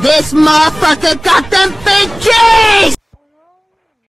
This motherfucker got them big